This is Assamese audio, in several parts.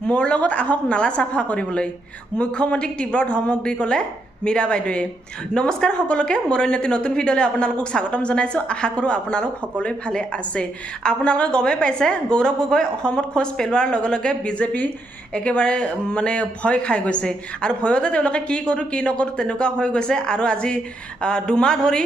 মোৰ লগত আহক নালা চাফা কৰিবলৈ। মুখ্যমন্ত্ৰীক তীব্ৰ ধমক দি ক'লে মীৰা বাইদেৱে। নমস্কাৰ সকলোকে মোৰ অন্য এটি নতুন ভিডিঅ'লৈ আপোনালোকক স্বাগতম জনাইছোঁ। আশা কৰোঁ আপোনালোক সকলোৱে ভালে আছে। আপোনালোকে গমেই পাইছে গৌৰৱ গগৈ অসমত খোজ পেলোৱাৰ লগে লগে বিজেপি একেবাৰে মানে ভয় খাই গৈছে। আৰু ভয়তে তেওঁলোকে কি কৰোঁ কি নকৰোঁ তেনেকুৱা হৈ গৈছে। আৰু আজি দুমাহ ধৰি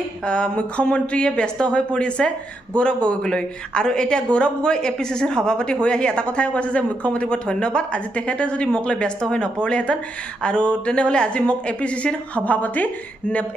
মুখ্যমন্ত্ৰীয়ে ব্যস্ত হৈ পৰিছে গৌৰৱ গগৈলৈ আৰু এতিয়া Gaurav Gogoi A P C চিৰ সভাপতি হৈ আহি এটা কথাই কৈছে যে মুখ্যমন্ত্ৰীক বৰ ধন্যবাদ। আজি তেখেতে যদি মোক লৈ ব্যস্ত হৈ নপৰিলেহেঁতেন আৰু তেনেহ'লে আজি মোক এ পি চি চিৰ সভাপতি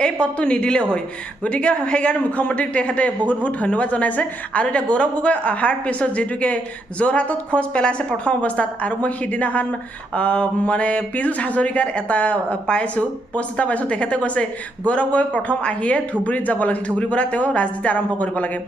এই পদটো নিদিলেও হয়। গতিকে সেইকাৰণে মুখ্যমন্ত্ৰীক তেখেতে বহুত বহুত ধন্যবাদ জনাইছে। আৰু এতিয়া গৌৰৱ গগৈ অহাৰ পিছত যিটোকে যোৰহাটত খোজ পেলাইছে প্ৰথম অৱস্থাত আৰু মই সিদিনাখন মানে পীযুষ হাজৰিকাৰ এটা পাইছোঁ পষ্ট এটা পাইছোঁ তেখেতে কৈছে গৌৰৱ গগৈ প্ৰথম আহিয়ে ধুবুৰীত যাব লাগিছিল ধুবুৰীৰ পৰা তেওঁ ৰাজনীতি আৰম্ভ কৰিব লাগে।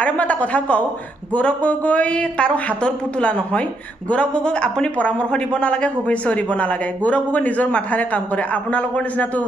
আৰু মই এটা কথা কওঁ গৌৰৱ গগৈ কাৰো হাতৰ পুতলা নহয়। গৌৰৱ গগৈক আপুনি পৰামৰ্শ দিব নালাগে শুভেচ্ছাও দিব নালাগে। গৌৰৱ গগৈ নিজৰ মাথাৰে কাম কৰে। আপোনালোকৰ নিচিনাটো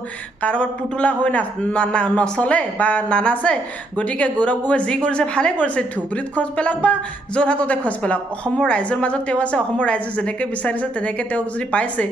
কাৰোবাৰ পুতলা হৈ না নচলে বা নানাচে গতিকে গৌৰৱ গগৈ যি কৰিছে ভালেই কৰিছে। ধুবুৰীত খোজ পেলাওক বা যোৰহাটতে খোজ পেলাওক। অসমৰ ৰাইজৰ মাজত তেওঁ আছে অসমৰ ৰাইজে যেনেকৈ বিচাৰিছে তেনেকৈ তেওঁক যদি পাইছে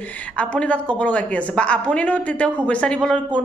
আপুনি তাত ক'ব লগা কি আছে? বা আপুনিনো তেওঁক শুভেচ্ছা দিবলৈ কোন?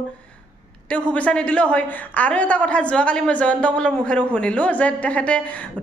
তেওঁ শুভেচ্ছা নিদিলেও হয়। আৰু এটা কথা যোৱাকালি মই জয়ন্ত মলৰ মুখেৰে শুনিলোঁ যে তেখেতে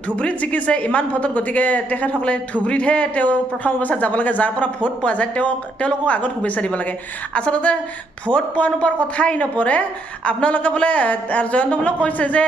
ধুবুৰীত জিকিছে ইমান ভোটত গতিকে তেখেতসকলে ধুবুৰীতহে তেওঁ প্ৰথম অৱস্থাত যাব লাগে যাৰ পৰা ভোট পোৱা যায় তেওঁক তেওঁলোকক আগত শুভেচ্ছা দিব লাগে। আচলতে ভোট পোৱা নোপোৱাৰ কথাই নপৰে। আপোনালোকে বোলে জয়ন্ত মলক কৈছে যে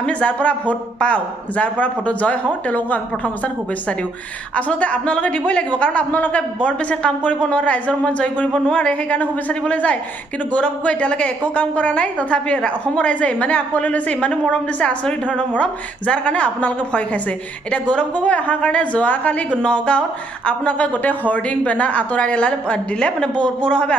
আমি যাৰ পৰা ভোট পাওঁ যাৰ পৰা ভোটত জয় হওঁ তেওঁলোকক আমি প্ৰথম অৱস্থাত শুভেচ্ছা দিওঁ। আচলতে আপোনালোকে দিবই লাগিব কাৰণ আপোনালোকে বৰ বেছি কাম কৰিব নোৱাৰে ৰাইজৰ মন জয় কৰিব নোৱাৰে সেইকাৰণে শুভেচ্ছা দিবলৈ যায়। কিন্তু গৌৰৱ গগৈ এতিয়ালৈকে একো কাম কৰা নাই তথাপি অসমৰ ৰাইজে ইমানে আঁকোৱালি লৈছে ইমানে মৰম দিছে আচৰিত ধৰণৰ মৰম যাৰ কাৰণে আপোনালোকে ভয় খাইছে। এতিয়া গৌৰৱ গগৈ অহাৰ কাৰণে যোৱাকালি নগাঁৱত আপোনালোকে গোটেই হৰ্ডিং বেনাৰ আঁতৰাই দিলে দিলে মানে পৌ- পৌৰসভাৱে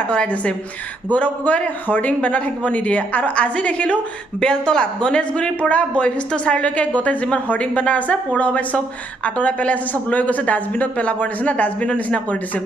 আঁতৰাই দিছে। গৌৰৱ গগৈৰ হৰ্ডিং বেনাৰ থাকিব নিদিয়ে। আৰু আজি দেখিলোঁ বেলতলাত গণেশগুৰিৰ পৰা বৈশিষ্ট্য চাৰিলৈকে গোটেই যিমান হৰ্ডিং বেনাৰ আছে পৌৰসভাই চব আঁতৰাই পেলাইছে চব লৈ গৈছে ডাষ্টবিনত পেলাবৰ নিচিনা ডাষ্টবিনৰ নিচিনা কৰি দিছে।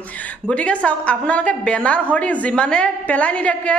গতিকে চাওক আপোনালোকে বেনাৰ হৰ্ডিং যিমানে পেলাই নিদিয়াকৈ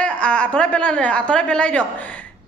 আঁতৰাই পেলাই আঁতৰাই পেলাই দিয়ক।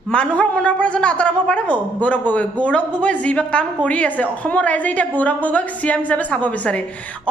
মানুহৰ মনৰ পৰা জানো আঁতৰাব পাৰিব? গৌৰৱ গগৈ গৌৰৱ গগৈ যি কাম কৰি আছে, অসমৰ ৰাইজে এতিয়া গৌৰৱ গগৈক চি এম হিচাপে চাব বিচাৰে।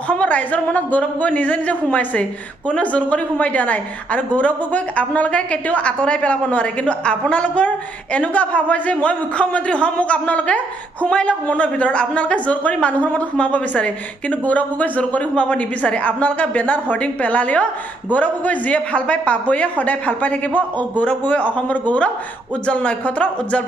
অসমৰ ৰাইজৰ মনত গৌৰৱ গগৈ নিজে নিজে সোমাইছে। কোনেও জোৰ কৰি সোমাই দিয়া নাই। আৰু গৌৰৱ গগৈক আপোনালোকে কেতিয়াও আঁতৰাই পেলাব নোৱাৰে। কিন্তু আপোনালোকৰ এনেকুৱা ভাৱ হয় যে মই মুখ্যমন্ত্ৰী হ'ম, মোক আপোনালোকে সোমাই লওক মনৰ ভিতৰত। আপোনালোকে জোৰ কৰি মানুহৰ মনত সোমাব বিচাৰে। কিন্তু গৌৰৱ গগৈ জোৰ কৰি সোমাব নিবিচাৰে। আপোনালোকে বেনাৰ, হৰ্ডিং পেলালেও গৌৰৱ গগৈ যিয়ে ভালো পায় পাবয়ে সদায় ভালো পাই থাকিব। গৌৰৱ গগৈ, অসমৰ গৌৰৱ উজ্জ্বল নক্ষত্ৰ উজ্জ্বল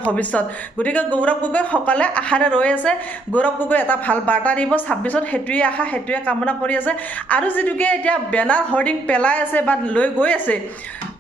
ভৱিষ্যত। গতিকে গৌৰৱ গগৈ সকলে আশাৰে ৰৈ আছে। গৌৰৱ গগৈ এটা ভাল বাৰ্তা দিব। ছাব্বিছত সেইটোৱে আশা সেইটোৱে কামনা কৰি আছে। আৰু যিটোকে এতিয়া বেনাৰ হৰ্ডিং পেলাই আছে বা লৈ গৈ আছে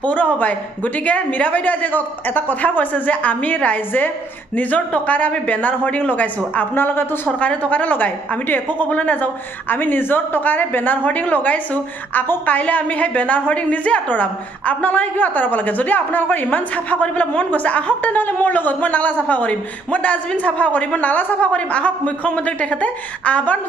পৌৰসভাই গতিকে মীৰা বাইদেৱে আজি ক- এটা কথা কৈছে যে আমি ৰাইজে নিজৰ টকাৰে আমি বেনাৰ হৰ্ডিং লগাইছোঁ। আপোনালোকেতো চৰকাৰী টকাৰে লগায়। আমিতো একো ক'বলৈ নাযাওঁ। আমি নিজৰ টকাৰে বেনাৰ হৰ্ডিং লগাইছোঁ। আকৌ কাইলৈ আমি সেই বেনাৰ হৰ্ডিং নিজে আঁতৰাম। আপোনালোকে কিয় আঁতৰাব লাগে? যদি আপোনালোকৰ ইমান চাফা কৰিবলৈ মন গৈছে, আহক তেনেহ'লে মোৰ লগত। মই নালা চাফা কৰিম। মই ডাষ্টবিন চাফা কৰিম। মই নালা চাফা কৰিম। আহক, মুখ্যমন্ত্ৰীক তেখেতে আহ্বান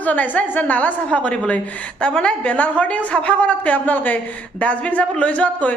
জনাইছে যে নালা চাফা কৰিবলৈ। তাৰমানে বেনাৰ হৰ্ডিং চাফা কৰাতকৈ আপোনালোকে ডাষ্টবিন হিচাপত লৈ যোৱাতকৈ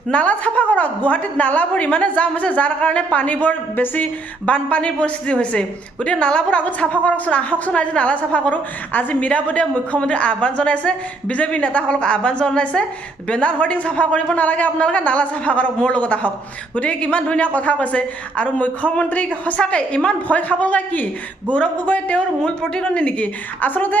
নালা চাফা কৰক, গুৱাহাটীত নালাবোৰ ইমানে জাম হৈছে, যাৰ কাৰণে পানীবোৰ বেছি, বানপানীৰ পৰিস্থিতি হৈছে। গতিকে নালাবোৰ আগত চাফা কৰকচোন, আহকচোন, আজি নালা চাফা কৰোঁ। আজি মীৰা বাইদেৱে মুখ্যমন্ত্ৰীক আহ্বান জনাইছে, বিজেপি নেতাসকলক আহ্বান জনাইছে, বেনাৰ হৰ্ডিং চাফা কৰিব নালাগে, আপোনালোকে নালা চাফা কৰক, মোৰ লগত আহক। গতিকে কিমান ধুনীয়া কথা কৈছে। আৰু মুখ্যমন্ত্ৰীক সঁচাকৈ ইমান ভয় খাব লগা কি? গৌৰৱ গগৈ তেওঁৰ মূল প্ৰতিদ্বন্দ্বী নেকি? আচলতে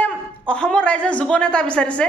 অসমৰ ৰাইজে যুৱ নেতা বিচাৰিছে,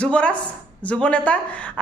যুৱৰাজ যুৱ নেতা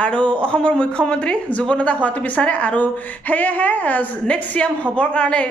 আৰু অসমৰ মুখ্যমন্ত্ৰী যুৱ নেতা হোৱাটো বিচাৰে আৰু সেয়েহে নেক্সট চি এম হ'বৰ কাৰণে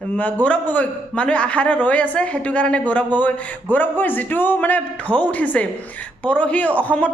গৌৰৱ গগৈ মানুহে আশাৰে ৰৈ আছে সেইটো কাৰণে গৌৰৱ গগৈ গৌৰৱ গগৈ যিটো মানে ঢৌ উঠিছে পৰহি অসমত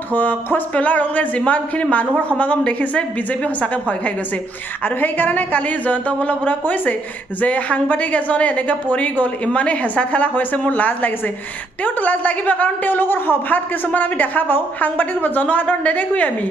খোজ পেলোৱাৰ লগে লগে যিমানখিনি মানুহৰ সমাগম দেখিছে বিজেপি সঁচাকৈ ভয় খাই গৈছে। আৰু সেইকাৰণে কালি জয়ন্ত মল্ল বৰুৱা কৈছে যে সাংবাদিক এজনে এনেকৈ পৰি গ'ল ইমানেই হেঁচা ঠেলা হৈছে মোৰ লাজ লাগিছে। তেওঁতো লাজ লাগিব কাৰণ তেওঁলোকৰ সভাত কিছুমান আমি দেখা পাওঁ সাংবাদিক জনসাধাৰণ নেদেখোঁৱেই আমি।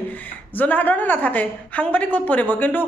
জনসাধাৰণে নাথাকে। সাংবাদিক ক'ত পৰিব? কিন্তু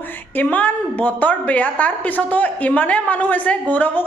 ইমান বতৰ বেয়া তাৰ পিছতো ইমানেই মানুহ হৈছে গৌৰৱক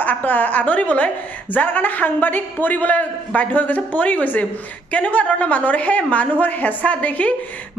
আদৰিবলৈ যাৰ কাৰণে সাংবাদিক পৰিবলৈ বাধ্য হৈ গৈছে পৰি গৈছে। কেনেকুৱা ধৰণৰ মানুহৰ সেই মানুহৰ হেঁচা দেখি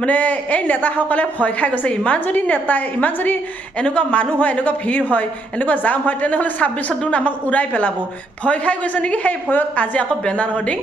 মানে এই নেতাসকলে ভয় খাই গৈছে। ইমান যদি নেতা ইমান যদি এনেকুৱা মানুহ হয় এনেকুৱা ভিৰ হয় এনেকুৱা জাম হয় তেনেহ'লে ছাব্বিছত দেখোন আমাক উৰাই পেলাব। ভয় খাই গৈছে নেকি? সেই ভয়ত আজি আকৌ বেনাৰ হৰ্ডিং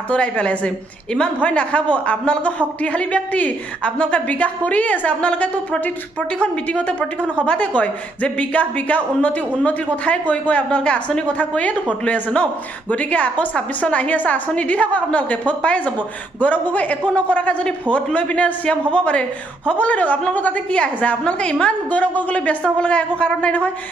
আঁতৰাই পেলাইছে। ইমান ভয় নাখাব। আপোনালোকে শক্তিশালী ব্যক্তি। আপোনালোকে বিকাশ কৰিয়ে আছে। আপোনালোকেতো প্ৰতি প্ৰতিখন মিটিঙতে প্ৰতিখন সভাতে কয় যে বিকাশ বিকাশ উন্নতি উন্নতিৰ কথাই কৈ কৈ আপোনালোকে আঁচনিৰ কথা কৈয়েতো ভোট লৈ আছে ন? গতিকে আকৌ ছাব্বিছ চন আহি আছে আঁচনি দি থাকক আপোনালোকে। ভোট পায়ে যাব। গৌৰৱ গগৈ একো নকৰাকৈ যদি ভোট লৈ পিনে চি এম হ'ব পাৰে হ'বলৈ দিয়ক। আপোনালোকৰ তাতে কি আহিছে আপোনালোকে ইমান গৌৰৱ গগৈলৈ ব্যস্ত হ'ব লগা একো কাৰণ নাই নহয়।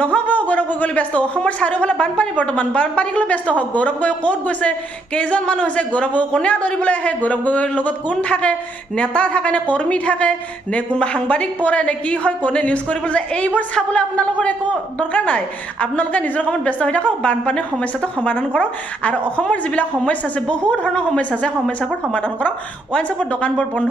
নহ'ব গৌৰৱ গগৈলৈ ব্যস্ত। অসমৰ চাৰিওফালে বানপানী বৰ্তমান। বানপানীক লৈ ব্যস্ত হওক। গৌৰৱ গগৈ ক'ত গৈছে? কেইজন মানুহ হৈছে গৌৰৱ গগৈ কোনে দৌৰিবলৈ আহে? গৌৰৱ গগৈৰ লগত কোন থাকে? নেতা থাকে নে কৰ্মী থাকে? নে কোনোবা সাংবাদিক পৰে নে কি হয়? কোনে নিউজ কৰিবলৈ যায়? এইবোৰ চাবলৈ আপোনালোকৰ একো দৰকাৰ নাই। আপোনালোকে নিজৰ কামত ব্যস্ত হৈ থাকক। বানপানীৰ সমস্যাটো সমাধান কৰক। আৰু অসমৰ যিবিলাক সমস্যা আছে বহু ধৰণৰ সমস্যা আছে সমস্যাবোৰ সমাধান কৰক। ৱাইন শ্বপৰ দোকানবোৰ বন্ধ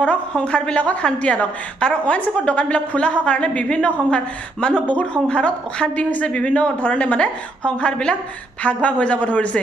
কৰক। সংসাৰবিলাকত শান্তি আনক। কাৰণ ৱাইন শ্বপৰ দোকানবিলাক খোলা হোৱাৰ কাৰণে বিভিন্ন সংসাৰ মানুহ বহুত সংসাৰত অশান্তি হৈছে। বিভিন্ন ধৰণে মানে সংসাৰবিলাক ভাগ ভাগ হৈ যাব ধৰিছে।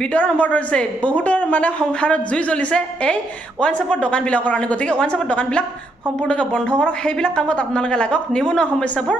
বিতৰণ হ'ব ধৰিছে। বহুতৰ মানে সংসাৰত জুই জ্বলিছে এই ৱাইন শ্বপৰ দোকানবিলাকৰ কাৰণে। গতিকে ৱাইন শ্বপৰ দোকানবিলাক সম্পূৰ্ণকৈ বন্ধ কৰক সেইবিলাক কামত আপোনালোকে লাগক নিবনুৱা সমস্যাবোৰ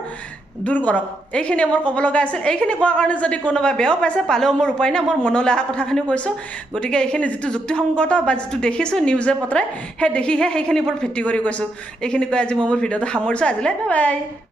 দূৰ কৰক। এইখিনি মোৰ ক'ব লগা আছিল। এইখিনি কোৱাৰ কাৰণে যদি কোনোবাই বেয়াও পাইছে পালেও মোৰ উপায় নাই মোৰ মনলৈ অহা কথাখিনি কৈছোঁ। গতিকে এইখিনি যিটো যুক্তিসংগত বা যিটো দেখিছোঁ নিউজে পত্ৰে সেই দেখিহে সেইখিনিৰ ওপৰত ভিত্তি কৰি কৈছোঁ। এইখিনি কৈ আজি মই মোৰ ভিডিঅ'টো সামৰিছোঁ। আজিলৈ বাই বাই